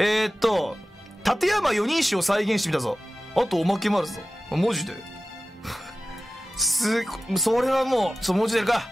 えー、っと立山四人衆を再現してみたぞ。あとおまけもあるぞ。マジで？すそれはもうそ文字でか。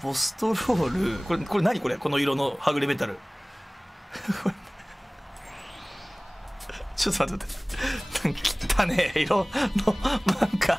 ボストロール？これこれ何これ？この色のはぐれメタル。ちょっと待って待って。汚ねえ色のなんか。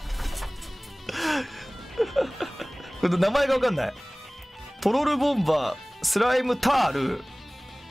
名前が分かんない。トロルボンバースライムタール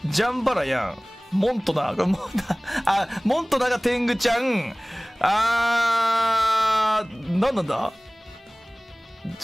ジャンバラヤンモントナモントあモントナが天狗ちゃんあー何なんだ？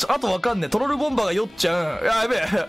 あとわかんねえ。トロルボンバーがよっちゃん。ややべえ。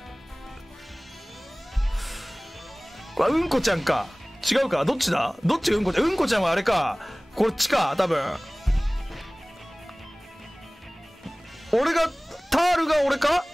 これうんこちゃんか。違うか？どっちだ？どっちがうんこちゃん？うんこちゃんはあれか。こっちか多分。俺がタールが俺か？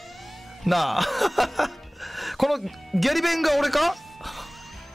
なあ。このギャリベンが俺か？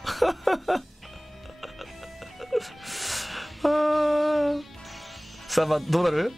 さあまあどうなる？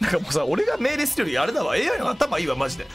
なんかもうさ俺が命令するよりあれだわ。AI の頭いいわマジで。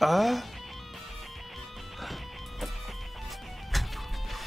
ああ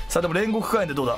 さあでも煉獄火炎でどうだ？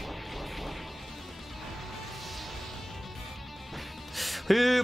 へえ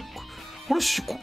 これしこ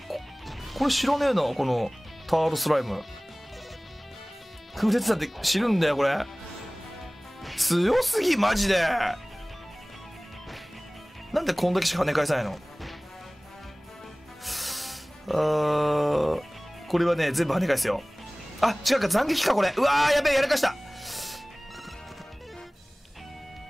これ知らねえなこの。タールスライム。空鉄だって知るんだよこれ。強すぎマジで。なんでこんだけしか跳ね返さないの？あこれはね全部跳ね返すよ。あ違うか斬撃かこれ。うわーやべえやらかした。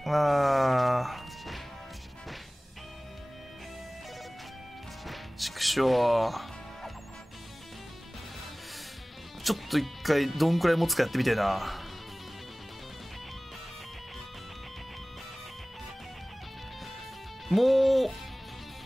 あ畜生。ちょっと一回どんくらい持つかやってみてえな。もう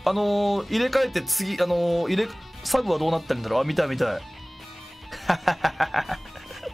あのー、入れ替えて次あのー、入れサブはどうなってるんだろう？あ見たい見たい。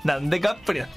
なんでガップリな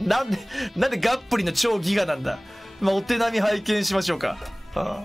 なんでなんでガップリの超ギガなんだ？まあお手並み拝見しましょうか、はあ、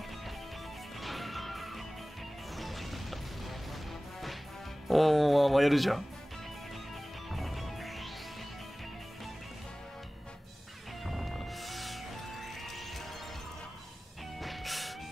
おおまあやるじゃん。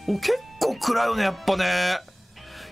お結構暗いよねやっぱね。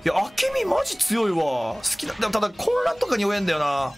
いや明美マジ強いわ。好きだ。でもただ混乱とかに弱えんだよな。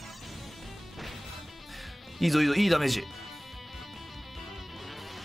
いいぞいいぞいいダメージ。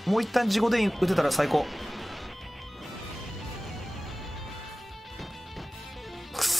もう一旦自己電打てたら最高。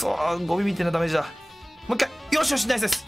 そーゴミみたいなダメージだもう一回。よしよしナイスです。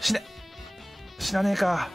死ね。死なねえか。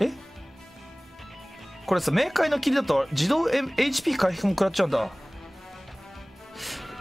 え？これさ冥界の霧だと自動 HP 回復も食らっちゃうんだ。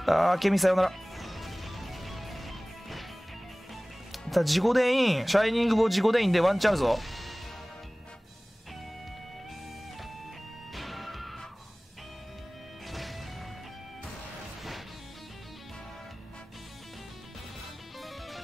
あーケミさよなら。た自己電インシャイニングボー自己電インでワンチャンあるぞ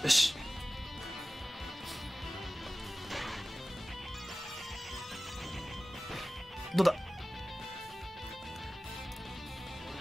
よし。どうだ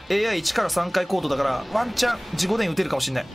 ？AI1 から3回コードだからワンチャン自己電打てるかもしんない。こ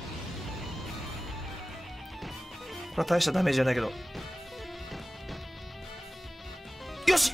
れは大したダメージじゃないけど。よし！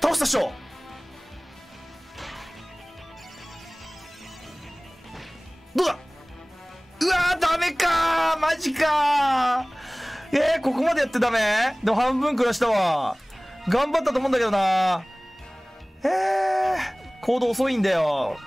倒したっしょ！どうだ？ジか。えー、ここまでやってダメ？でも半分くらしたわ。頑張ったと思うんだけどな。えー行動遅いんだよ。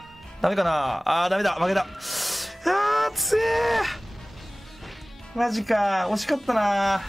ダメかな？あーダメだ。負けた。あーつえマジか。惜しかったな。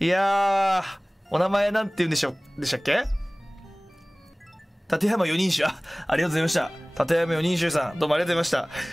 いやお名前なんて言うんでしょでしたっけ？立山四人衆。あありがとうございました。立山四人衆さんどうもありがとうございました。